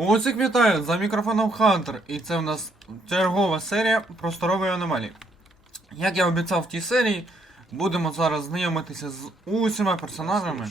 Усіх вітаю! За мікрофоном Хантер, і це в нас чергова серія просторової аномалії. Як я обіцяв в тій серії, будемо зараз знайомитися з усіма персонажами,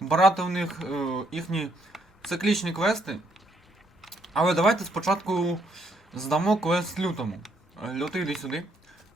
брати у них е, їхні циклічні квести. Але давайте спочатку здамо квест лютому. Лютий йди сюди.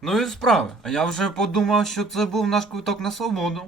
Ну і справи. А я вже подумав, що це був наш квиток на свободу.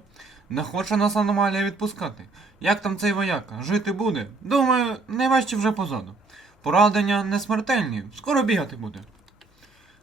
Не хоче нас аномалія відпускати. Як там цей вояка? Жити буде? Думаю, найважче вже позаду. Порадення не смертельні, скоро бігати буде.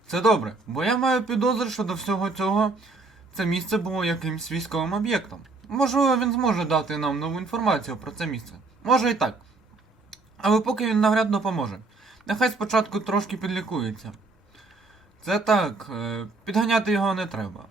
Це добре, бо я маю підозри, що до всього цього це місце було якимсь військовим об'єктом. Можливо, він зможе дати нам нову інформацію про це місце. Може і так. Але поки він навряд допоможе. Нехай спочатку трошки підлікується. Це так, е, підганяти його не треба.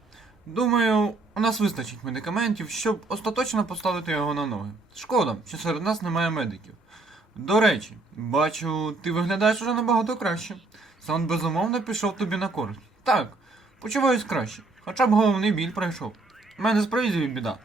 Думаю, у нас вистачить медикаментів, щоб остаточно поставити його на ноги. Шкода, що серед нас немає медиків. До речі, бачу, ти виглядаєш уже набагато краще. Сон безумовно пішов тобі на користь. Так, почуваюсь краще. Хоча б головний біль пройшов. У мене з провізією біда.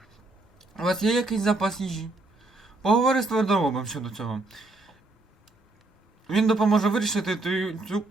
У вас є якийсь запас їжі? Поговори з твердоробом щодо цього. Він допоможе вирішити цю,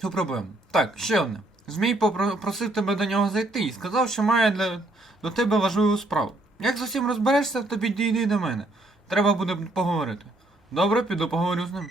цю проблему. Так, ще одне. Змій попро- просив тебе до нього зайти і сказав, що має для, до тебе важливу справу. Як з усім розберешся, то підійди до мене. Треба буде поговорити. Добре, піду поговорю з ним.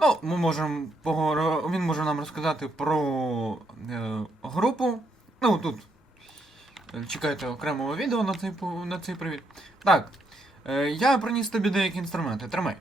Ну, ми можемо поговорити. Він може нам розказати про е, групу. Ну, тут. е, Чекайте окремого відео на цей, на цей привіт. Так. Е, я приніс тобі деякі інструменти. Тримай.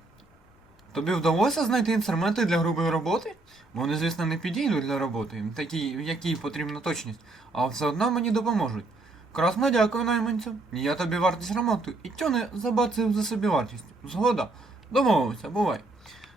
Тобі вдалося знайти інструменти для грубої роботи? Вони, звісно, не підійдуть для роботи, такі, в потрібна точність, а все одно мені допоможуть. Красно дякую найманцю. Я тобі вартість ремонту і тьони забацив за собі вартість. Згода. Домовився, бувай.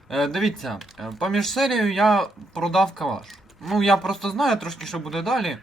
Е, дивіться, е, поміж серією я продав калаш. Ну, я просто знаю трошки, що буде далі.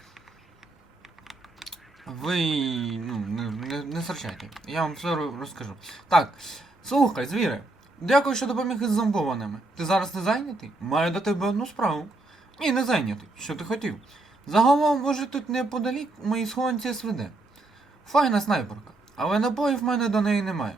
Ви ну, не, не, не серчайте. Я вам все розкажу. Так, слухай, звіре. Дякую, що допоміг із зомбованими. Ти зараз не зайнятий? Маю до тебе одну справу. Ні, не зайнятий. Що ти хотів? Загалом, може, тут неподалік у моїй схованці СВД. Файна снайперка, але набоїв в мене до неї немає.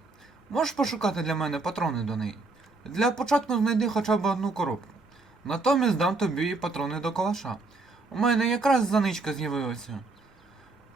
Можеш пошукати для мене патрони до неї? Для початку знайди хоча б одну коробку. Натомість дам тобі патрони до калаша. У мене якраз заничка з'явилася.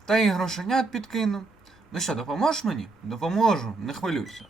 Та і грошенят підкину. Ну що, допоможеш мені? Допоможу, не хвилюйся.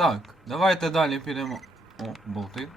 Так, давайте далі підемо. О, болти.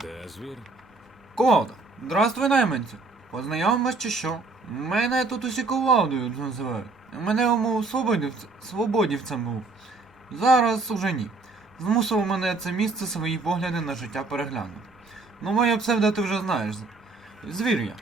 Де звір? Кувалда, здравствуй, найманці. Познайомимось чи що? Мене тут усі кувалдою називають. Мене умов свободівцем, свободівцем був. Зараз уже ні. Змусило мене це місце свої погляди на життя переглянути. Ну, моє псевдо ти вже знаєш. Звір я.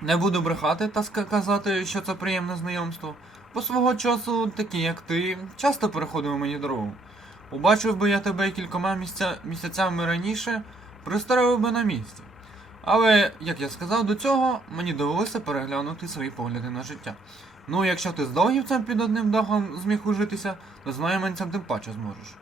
Не буду брехати та казати, що це приємне знайомство. Бо свого часу такі, як ти, часто переходив мені дорогу. Убачив би я тебе кількома місця... місяцями раніше, пристроїв би на місці. Але, як я сказав до цього, мені довелося переглянути свої погляди на життя. Ну, якщо ти з довгівцем під одним дахом зміг ужитися, то з найманцем тим паче зможеш.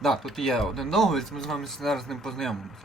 Да, тут є один довгівець, ми з вами зараз з ним познайомимося.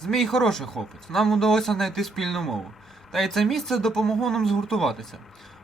Змій хороший хлопець, нам удалося знайти спільну мову. Та й це місце допомогло нам згуртуватися.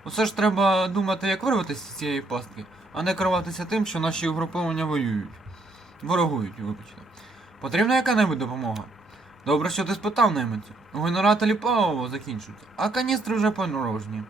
Усе ж треба думати, як вирватися з цієї пастки, а не керуватися тим, що наші угруповання воюють. Ворогують, вибачте. Потрібна яка-небудь допомога. Добре, що ти спитав найманцю. У генераторі паливо закінчується, а каністри вже порожні.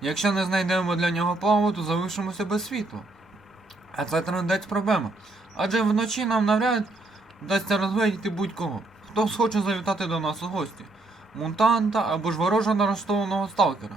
Якщо не знайдемо для нього паливо, то залишимося без світла. А це трендець проблема. Адже вночі нам навряд вдасться розгледіти будь-кого, хто схоче завітати до нас у гості. Мутанта або ж ворожо налаштованого сталкера.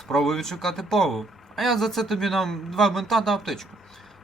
Спробуй відшукати паливо, а я за це тобі дам два бинта та аптечку.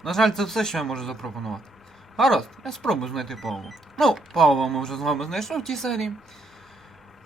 На жаль, це все, що я можу запропонувати. Гаразд, я спробую знайти паливо. Ну, паливо ми вже з вами знайшли в тій серії.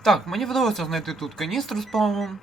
Так, мені вдалося знайти тут каністру з паливом.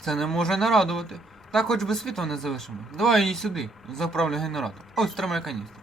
Це не може не радувати. Так хоч би світла не залишимо. Давай її сюди, заправлю генератор. Ось тримай каністру.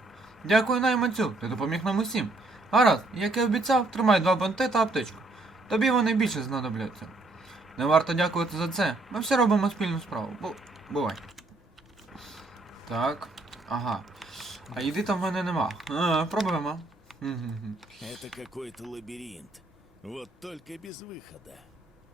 Дякую найманцю, ти допоміг нам усім. Гаразд, як і обіцяв, тримай два бинти та аптечку. Тобі вони більше знадобляться. Не варто дякувати за це. Ми всі робимо спільну справу. Бу... Бувай. Так. Ага. А їди там в мене нема. А, проблема. Мгм. Это какой-то лабиринт. Вот только без выхода.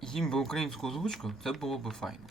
Їм би українську озвучку, це було б файно.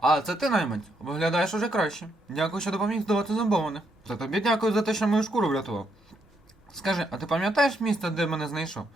А, це ти найманць. Виглядаєш уже краще. Дякую, що допоміг здавати зомбованих. За тобі дякую за те, що мою шкуру врятував. Скажи, а ти пам'ятаєш місце, де мене знайшов?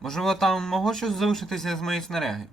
Можливо, там могло щось залишитися з моєї снаряги?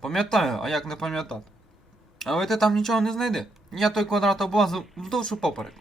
Пам'ятаю, а як не пам'ятати? Але ти там нічого не знайди. Я той квадрат облазив вздовж і поперек.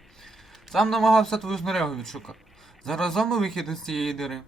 Сам намагався твою снарягу відшукати. Зараз зомби вихід із цієї дири.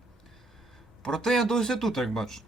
Проте я досі тут, як бачиш.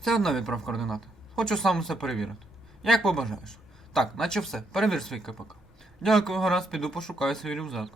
Все одно відправ координати. Хочу сам усе перевірити. Як побажаєш. Так, наче все. Перевір свій КПК. Дякую, гаразд, піду пошукаю свій рюкзак.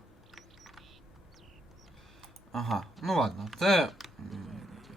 Ага, ну ладно, це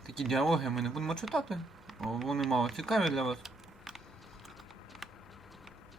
такі діалоги ми не будемо читати. Вони мало цікаві для вас.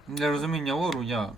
Для розуміння лору я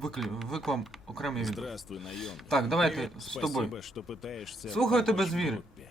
виклю... виклам окремий відео. Здравствуй, наемник. Так, давайте Привет, с Спасибо, тобой. что пытаешься Слухаю тебе, помочь звір. группе.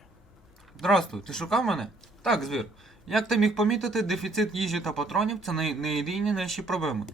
Здравствуй, ти шукав мене? Так, звір. Як ти міг помітити, дефіцит їжі та патронів це не, не єдині наші проблеми.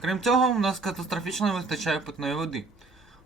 Крім цього, у нас катастрофічно не вистачає питної води.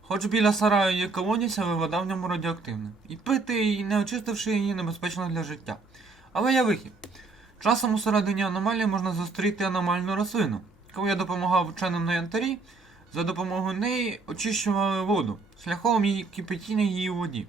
Хоч біля сараю є колодязь, але вода в ньому радіоактивна. І пити її, не очистивши її, небезпечно для життя. Але є вихід. Часом у середині аномалії можна зустріти аномальну рослину. Коли я допомагав вченим на янтарі, за допомогою неї очищували воду, шляхом її кипятіння її у воді.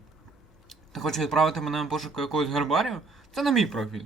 Ти хочеш відправити мене на пошуку якогось гербарію? Це не мій профіль.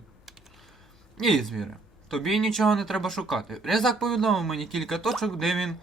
Ні, звіре. Тобі нічого не треба шукати. Рязак повідомив мені кілька точок, де він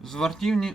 з вартівні.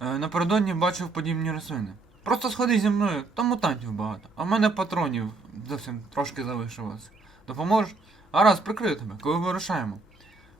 Е, Напередодні бачив подібні рослини. Просто сходи зі мною, там мутантів багато, а в мене патронів зовсім трошки залишилось. Допоможеш? А раз, прикрию тебе, коли вирушаємо.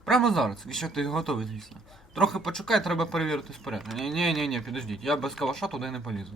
Прямо зараз, якщо ти готовий, звісно. Трохи почекай, треба перевірити спорядження. Ні, ні, ні, підождіть, я без калаша туди не полізу.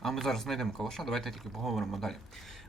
А ми зараз знайдемо калаша, давайте тільки поговоримо далі.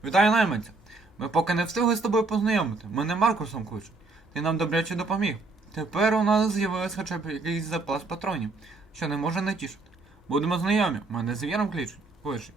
Вітаю найманця! Ми поки не встигли з тобою познайомити. Мене Маркусом кличуть. Ти нам добряче допоміг. Тепер у нас з'явився хоча б якийсь запас патронів, що не може не тішити. Будемо знайомі, мене звіром кличуть. Кличуть.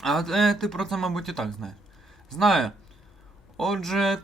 А е, ти про це, мабуть, і так знаєш. Знаю. Отже,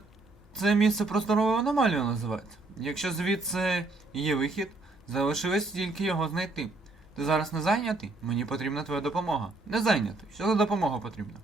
це місце просторовою аномалією називається. Якщо звідси є вихід, залишилось тільки його знайти. Ти зараз не зайнятий? Мені потрібна твоя допомога. Не зайнятий. Що за допомога потрібна?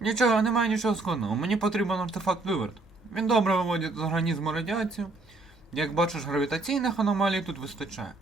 Нічого, немає нічого складного. Мені потрібен артефакт виверт. Він добре виводить з організму радіацію. Як бачиш, гравітаційних аномалій тут вистачає.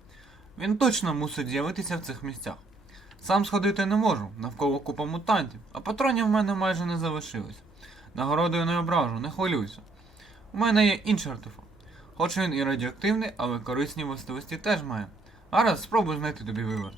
Він точно мусить з'явитися в цих місцях. Сам сходити не можу, навколо купа мутантів, а патронів в мене майже не залишилось. Нагородою не ображу, не хвилюйся. У мене є інший артефакт. Хоч він і радіоактивний, але корисні властивості теж має. Гаразд, спробуй знайти тобі виверт.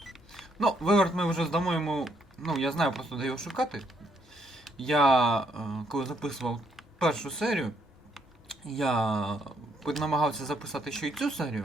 Ну, виверт ми вже здамо йому. Ну, я знаю просто де його шукати. Я, е, коли записував першу серію, я намагався записати ще й цю серію.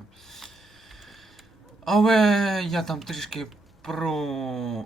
Але я там трішки про.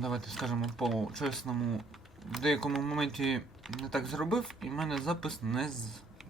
Давайте скажемо по чесному. В деякому моменті не так зробив, і в мене запис не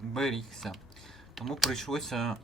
зберігся. Тому прийшлося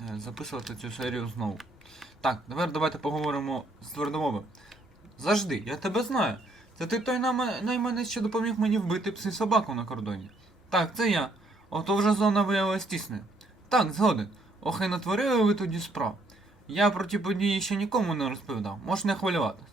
е, записувати цю серію знову. Так, тепер давайте поговоримо з твердомовим. Завжди, я тебе знаю. Це ти той найманець, що допоміг мені вбити пси собаку на кордоні. Так, це я. Ото вже зона виявилась тісною. Так, згоден. Ох, і натворили ви тоді справ. Я про ті події ще нікому не розповідав, можеш не хвилюватись.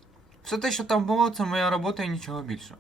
Все те, що там було, це моя робота і нічого більше.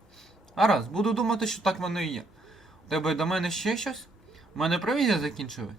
Гаразд, буду думати, що так воно і є. У тебе до мене ще щось? У мене провізія закінчилась.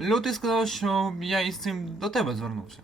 Лютий сказав, що я із цим до тебе звернувся.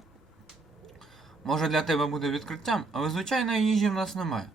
Може для тебе буде відкриттям, але звичайної їжі в нас немає.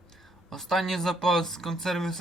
Останній запас консервів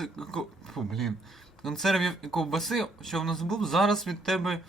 Фу, блін. консервів і ковбаси, що в нас був, зараз від тебе.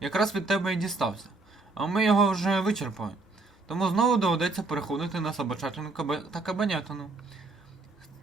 якраз від тебе і дістався. А ми його вже вичерпали. Тому знову доведеться переходити на собачатину каба- та кабанятину.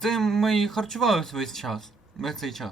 Цим ми і харчувалися весь час, весь цей час.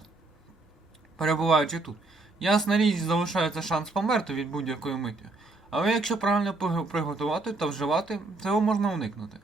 Перебуваючи тут. Ясна річ, залишається шанс померти від будь-якої миті. Але якщо правильно приготувати та вживати, цього можна уникнути.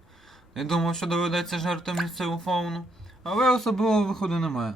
Не думав, що доведеться жерти місцеву фауну, але особливого виходу немає.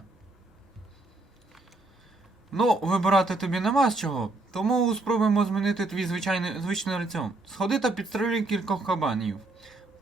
Ну, вибирати тобі нема з чого, тому спробуємо змінити твій звичайний звичний раціон. Сходи та підстрелюй кількох кабанів.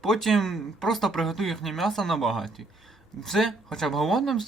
Потім просто приготуй їхнє м'ясо на багаті. Все, хоча б голодним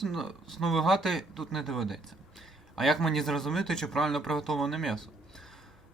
сновигати тут не доведеться. А як мені зрозуміти, чи правильно приготовлене м'ясо?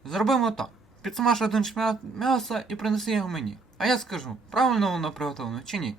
Зробимо так. Підсмаж один шмат м'яса і принеси його мені. А я скажу, правильно воно приготовлено чи ні.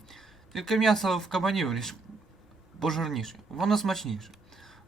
Тільки м'ясо в кабанів лиш пожирніше, воно смачніше.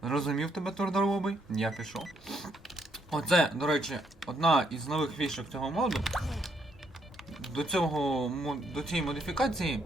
Зрозумів тебе твердолобий? Я пішов. Оце, до речі, одна із нових фішок цього моду. До цього до цієї модифікації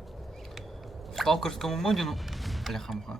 сталкерському моді, ну. Бляха-муха.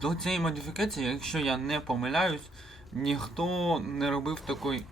До цієї модифікації, якщо я не помиляюсь, ніхто не робив такої.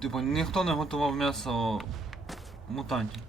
Типу, ніхто не готував м'ясо мутантів.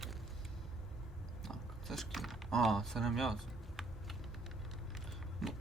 Так, це шкіра. А, це не м'ясо.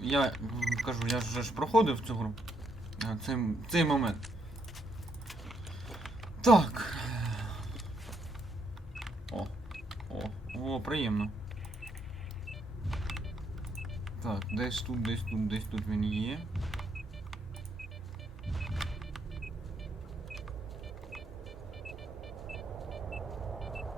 Я кажу, я вже ж проходив цю гру. Цей, цей момент. Так. О, о, о, приємно. Так, десь тут, десь тут, десь тут він є.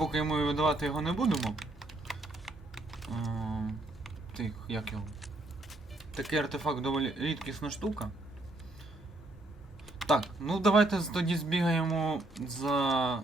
Поки йому видавати його не будемо. Ем, Тих, як його? Такий артефакт доволі рідкісна штука. Так, ну давайте тоді збігаємо за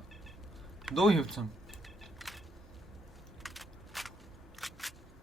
довгівцем.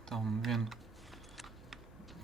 Там він.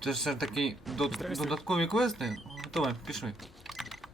Це все таки додаткові квести. Давай, пішли.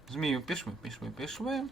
Змію, пішли, пішли, пішли.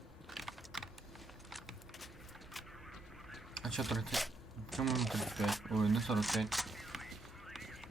А чо 30? Чому не 35? Ой, не 45.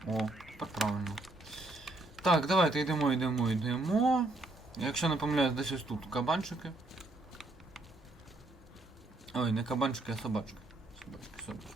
О, тепер правильно. Так, давайте йдемо, йдемо, йдемо. Якщо не десь ось тут кабанчики. Ой, не кабанчики, а собачки. Собачки, собачки.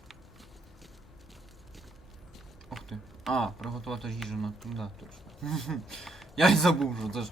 Ух ти. А, приготувати їжу на. Да, точно. Я й забув, що це ж.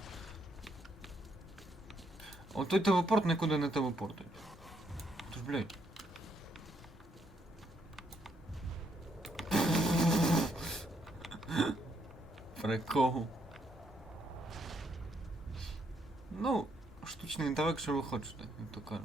От той телепорт нікуди не телепортує. Тож, блядь. Прикол. Ну, штучний інтелект, що ви хочете, як то кажуть.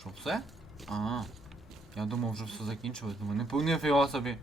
Що, все? А, я думав, вже все закінчилось, думаю, не повні фіга собі.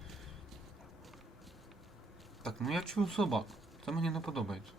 Так, ну я чую собак. Це мені не подобається.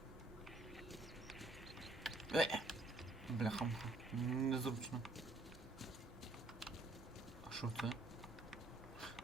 Е, бляха незручно. А що це?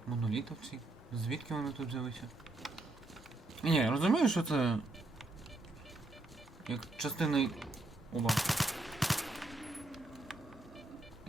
Монолітовці? Звідки вони тут взялися? Ні, я розумію, що це. Як частина. Оба.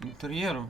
Інтер'єру.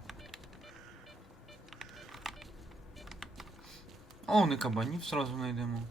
О, не кабанів сразу знайдемо.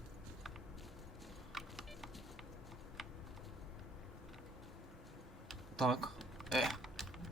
Так. Е.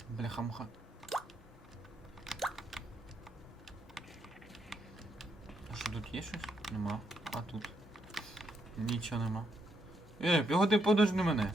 Бляха-муха. А що тут є щось? Нема. А тут. Нічого нема. Е, погоди, подожди мене.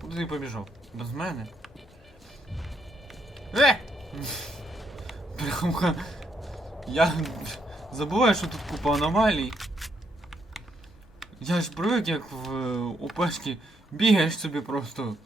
Куди ти побіжав? Без мене. Е! Бляха-муха. Я забуваю, що тут купа аномалій. Я ж привик, як в е, бігаєш собі просто.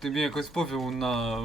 Тобі якось пофігу на е,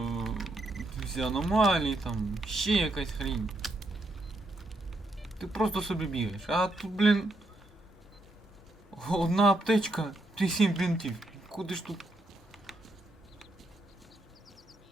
всі аномалії, там ще якась хрінь. Ти просто собі бігаєш. А тут, блін. Одна аптечка, ти сім бінтів. Куди ж тут?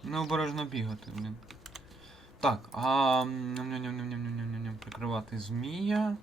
Необережно бігати, блін. Так, а прикривати змія.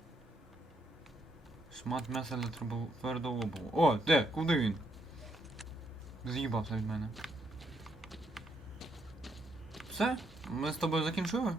Шмат м'яса для твердого обуву. О, де? Куди він? З'їбався від мене. Все? Ми з тобою закінчили?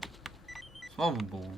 Слава Богу.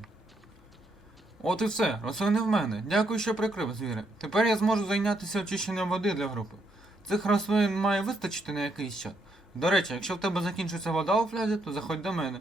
От і все, рослини в мене. Дякую, що прикрив, звіре. Тепер я зможу зайнятися очищенням води для групи. Цих рослин має вистачити на якийсь час. До речі, якщо в тебе закінчиться вода у флязі, то заходь до мене.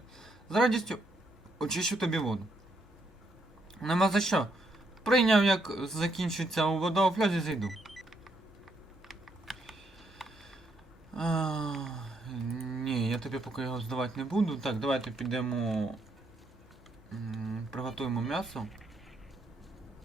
З радістю очищу тобі воду. Нема за що. Прийняв, як закінчиться у вода у флязі, зайду. А, ні, я тобі поки його здавати не буду. Так, давайте підемо. Приготуємо м'ясо.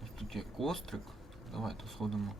Ось тут є кострик. Давайте сходимо.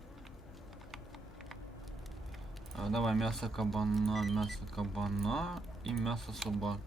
А, давай м'ясо кабана, м'ясо кабана і м'ясо собаки.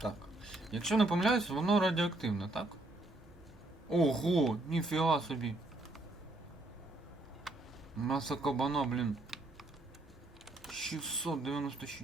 Так. Якщо не помиляюсь, воно радіоактивне, так? Ого, ніфіга собі. М'ясо кабана, блін. 696.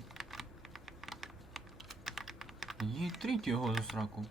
Їй тріть його за сраку.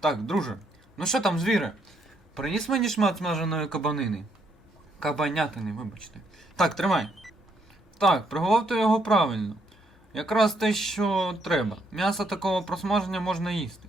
Так, друже, Ну що там, звіре? Приніс мені шмат смаженої кабанини. Кабанятини, вибачте. Так, тримай. Так, приголовте його правильно. Якраз те, що треба. М'ясо такого просмаження можна їсти.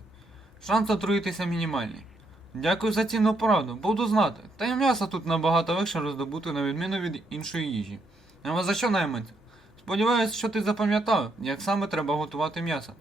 Шанс отруїтися мінімальний. Дякую за цінну пораду, буду знати. Та й м'ясо тут набагато легше роздобути на відміну від іншої їжі. А за що найманця? Сподіваюсь, що ти запам'ятав, як саме треба готувати м'ясо.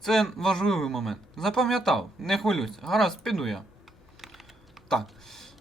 Це важливий момент. Запам'ятав, не хвилюйся. Гаразд, піду я. Так.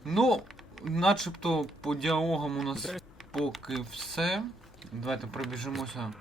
Ну, начебто по діалогам у нас поки все. Давайте пробіжимося.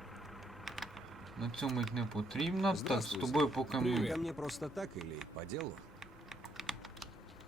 На цю мить не потрібно. Так, з тобою поки ми. Мне просто так или по делу?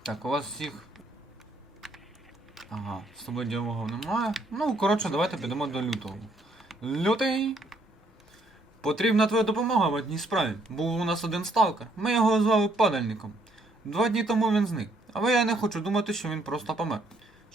Так, у вас всіх. Ага, з тобою діалогів немає. Ну, коротше, давайте підемо до лютого. Лютий! Потрібна твоя допомога в одній справі. Був у нас один сталкер. Ми його звали падальником. Два дні тому він зник. Але я не хочу думати, що він просто помер.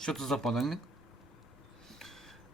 Що це за падальник?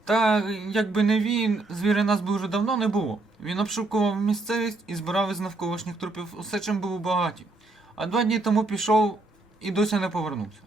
Та якби не він, звіри нас би вже давно не було. Він обшукував місцевість і збирав із навколишніх трупів усе, чим був багаті. А два дні тому пішов і досі не повернувся.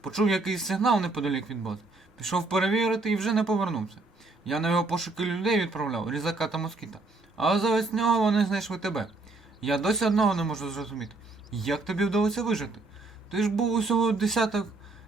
Почув якийсь сигнал неподалік від бази. Пішов перевірити і вже не повернувся. Я на його пошуки людей відправляв, різака та москіта. Але замість нього вони знайшли тебе. Я досі одного не можу зрозуміти. Як тобі вдалося вижити? Ти ж був усього десяток,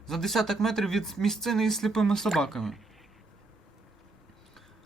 за десяток метрів від місцини із сліпими собаками.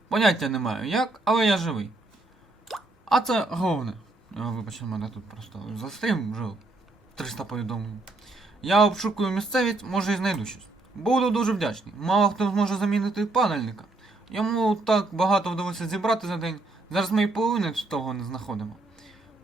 Поняття не маю як, але я живий. А це головне. Вибачте, мене тут просто застрім вже 300 повідомлень. Я обшукую місцевість, може і знайду щось. Буду дуже вдячний. Мало хто зможе замінити панельника. Йому так багато вдалося зібрати за день. Зараз ми і половини того не знаходимо.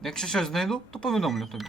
Якщо щось знайду, то повідомлю тобі.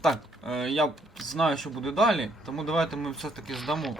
Так, е, я знаю, що буде далі, тому давайте ми все-таки здамо.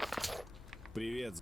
Привет.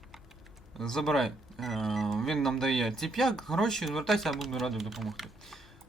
Забирай. Е, він нам дає тіп'як, гроші, звертайся, я буду радий допомогти.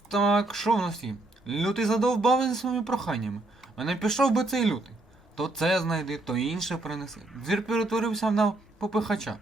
Так, що в нас є? Лютий задовбав своїми проханнями. А не пішов би цей лютий. То це знайди, то інше принеси. Звір перетворився на попихача.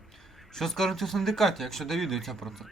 Що скажуть у синдикаті, якщо довідуються про це?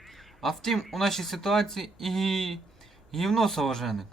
А втім, у нашій ситуації і гівно соложеник.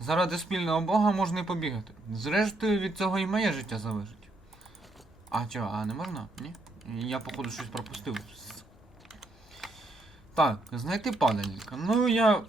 Заради спільного бога можна і побігати. Зрештою, від цього і моє життя залежить. А чого, а не можна? Ні? Я, походу, щось пропустив. Так, знайти падальника. Ну, я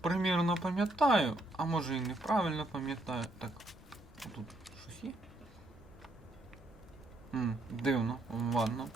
примірно пам'ятаю, а може і неправильно пам'ятаю. Так, тут щось є? М, дивно, ладно.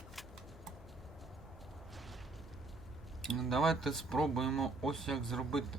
Ну, Давайте спробуємо ось як зробити.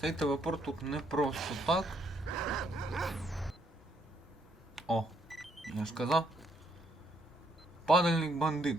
Цей телепорт тут не просто так. О, я ж казав. Падальник бандит.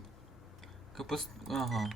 КПС... Ага.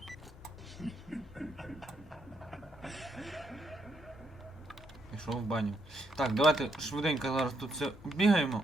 Пішов в баню. Так, давайте швиденько зараз тут все бігаємо.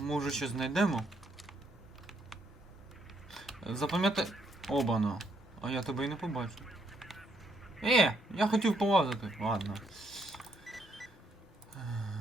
Може щось знайдемо. Запам'ятай. Обана. А я тебе і не побачу. Е, я хотів полазити. Ладно.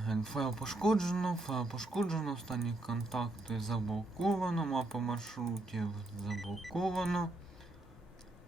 Е, Файл пошкоджено, файл пошкоджено, останні контакти заблоковано, мапа маршрутів заблоковано.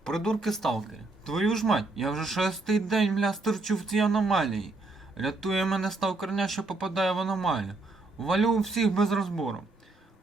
Придурки сталкери. Твою ж мать, я вже шостий день мля стерчу в цій аномалії. Рятує мене сталкерня, що попадає в аномалію. Валю всіх без розбору.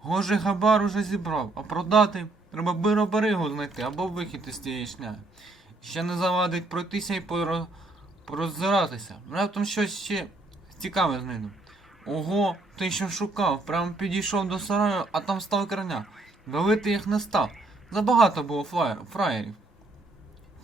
Гожий габар уже зібрав, а продати треба бироберигу знайти або вихід із цієї шняги. Ще не завадить пройтися і поро... пороззиратися. Раптом щось ще цікаве знайду. Ого, ти що шукав, прямо підійшов до сараю, а там став сталкерня. Давити їх не став. Забагато було флаєр, фраєрів.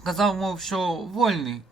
Казав, мов, що вольник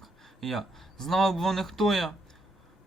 я. Знав б вони, хто я.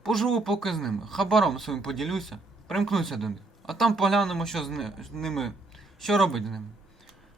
Поживу поки з ними, хабаром своїм поділюся, примкнуся до них, а там поглянемо, що з ними, що робить з ними.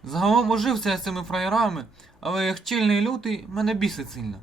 Загалом ожився я з цими фраєрами, але як чільний лютий мене бісить сильно.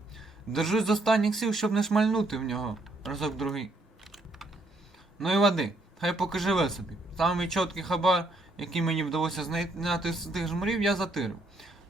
Держусь з останніх сил, щоб не шмальнути в нього разок другий. Ну і води, хай поки живе собі. Самий чіткий хабар, який мені вдалося знайти з тих жмурів, я затирив.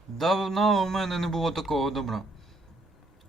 Давно у мене не було такого добра.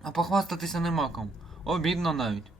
А похвастатися нема кому. Обідно навіть.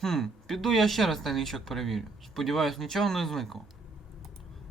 Хм, піду я ще раз тайничок перевірю. Сподіваюсь, нічого не зникло.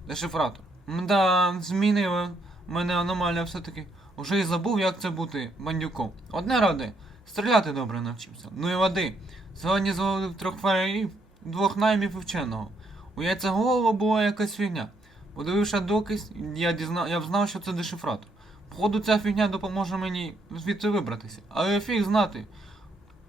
Дешифратор. Мда, змінила мене аномалія все-таки. Уже й забув, як це бути бандюком. Одне ради, стріляти добре навчився. Ну і води. Сьогодні зловив трьох фарерів, двох наймів і вченого. У яйцеголова була якась фігня. Подививши доказ, я дізна... я взнав, що це дешифратор. Походу, ця фігня допоможе мені звідси вибратися. Але фіг знати,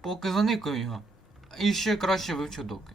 поки заникаю його. І ще краще вивчу доки.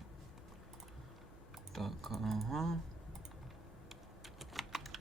Так, ага.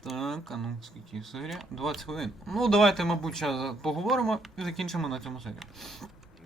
Так, а ну скільки серія? 20 хвилин. Ну, давайте, мабуть, зараз поговоримо і закінчимо на цьому серію.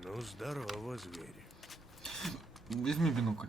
Ну, здорово, зверь. Візьмі бінокль.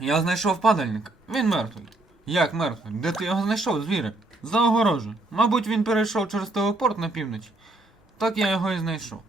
Я знайшов падальник. Він мертвий. Як мертвий? Де ти його знайшов, звіре? За огорожею. Мабуть, він перейшов через телепорт на північ. Так я його і знайшов.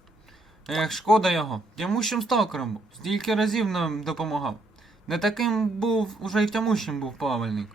Ех, шкода його. Тямущим сталкером був. Стільки разів нам допомагав. Не таким був, уже й тямущим був плавальник.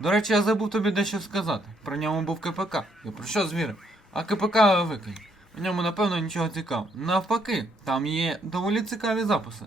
До речі, я забув тобі дещо сказати. Про ньому був КПК. Я про що звіре? А КПК викинь. В ньому, напевно, нічого цікавого. Навпаки, там є доволі цікаві записи.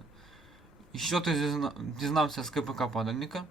І що ти зізна... дізнався з КПК падальника?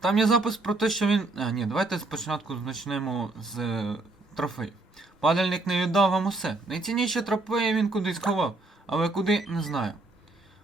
Там є запис про те, що він. А, ні, давайте спочатку почнемо з е, трофеїв. Падальник не віддав вам усе. Найцінніші трофеї він кудись ховав, але куди не знаю.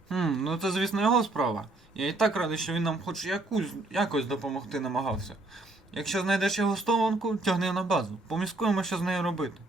Хм, ну це, звісно, його справа. Я і так радий, що він нам хоч якусь, якось допомогти намагався. Якщо знайдеш його столонку, тягни на базу. Поміскуємо, що з нею робити.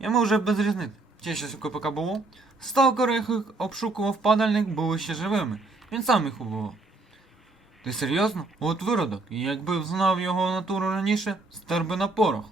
Йому вже без різниці. Чи щось у КПК було? Сталкери, яких обшукував падальник, були ще живими. Він сам їх убивав. Ти серйозно? От виродок. І якби знав його натуру раніше, стер би на порох.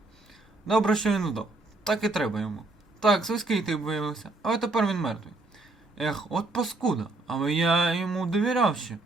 Добре, що він здох. Так і треба йому. Так, свиський ти виявився, але тепер він мертвий. Ех, от паскуда, але я йому довіряв ще.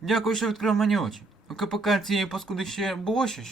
Дякую, що відкрив мені очі. У КПК цієї паскуди ще було ще.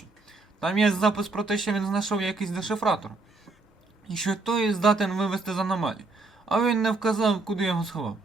Там є запис про те, що він знайшов якийсь дешифратор. І що той здатен вивести з аномалії. А він не вказав, куди його сховав.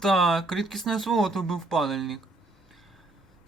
Так, рідкісне слово то був падальник.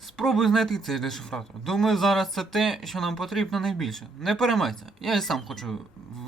Спробуй знайти цей дешифратор. Думаю, зараз це те, що нам потрібно найбільше. Не переймайся, я і сам хочу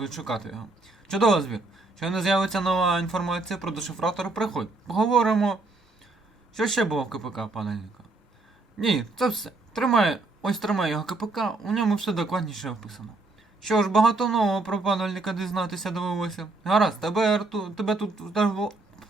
відшукати його. Чудово, звір. Що не з'явиться нова інформація про дешифратор, приходь. Поговоримо. Що ще було в КПК падальника? Ні, це все. Тримай, ось тримай його КПК, у ньому все докладніше описано. Що ж, багато нового про падальника дізнатися довелося. Гаразд, тебе, Арту, тебе тут.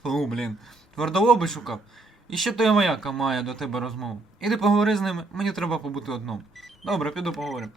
Фу, блін, твердолоби шукав. І ще той вояка має до тебе розмову. Іди поговори з ними, мені треба побути одному. Добре, піду поговоримо.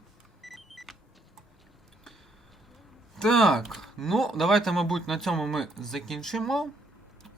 Так, ну, давайте, мабуть, на цьому ми закінчимо.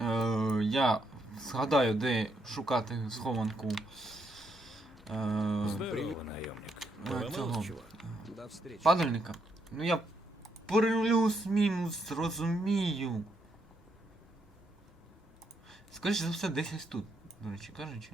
Е, я згадаю, де шукати схованку. Е, Здорово, наемник. Цього. До падальника. Ну я плюс-мінус розумію. Скоріше за все, десь тут, до речі, кажучи.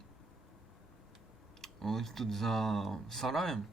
Ось тут за сараєм.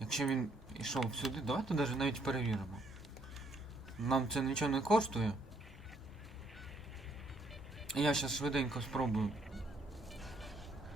Якщо він йшов сюди, давайте навіть навіть перевіримо. Нам це нічого не коштує. Я зараз швиденько спробую.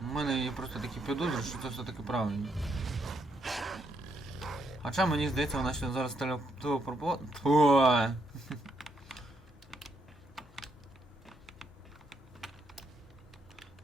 У мене є просто такі підозри, що це все-таки правильно. Хоча мені здається, вона ще зараз телепропо...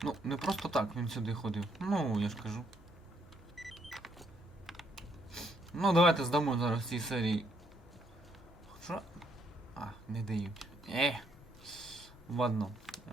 Ну, не просто так він сюди ходив. Ну, я ж кажу. Ну, давайте здамо зараз цій серії. Що? А, не дають. Ех. Ладно.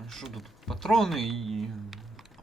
Що тут? Патрони і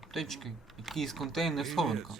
аптечки. Якийсь контейнер схованка.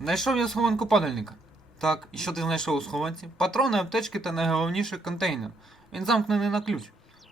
Знайшов я схованку падальника. Так, і що ти знайшов у схованці? Патрони, аптечки та найголовніше контейнер. Він замкнений на ключ.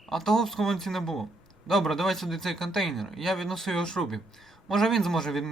А того в схованці не було. Добре, давай сюди цей контейнер. Я віднесу його шрубі. Може він зможе від...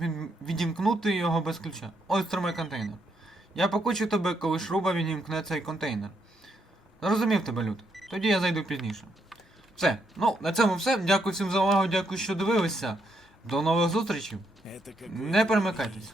від... відімкнути його без ключа. Ось тримай контейнер. Я покучу тебе, коли шруба відімкне цей контейнер. Зрозумів тебе, Люд. Тоді я зайду пізніше. Все. Ну, на цьому все. Дякую всім за увагу, дякую, що дивилися. До нових зустрічей. Не перемикайтесь.